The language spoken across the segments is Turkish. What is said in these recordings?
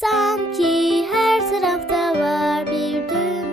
Sanki her tarafta var bir dün.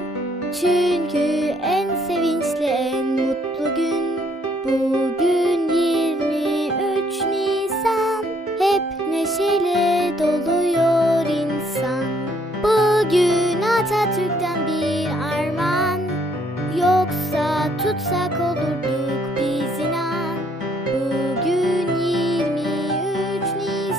Çünkü en sevinçli en mutlu gün. Bugün 23 Nisan. Hep neşeyle doluyor insan. Bugün Atatürk'ten bir armağan. Yoksa tutsak olurdu.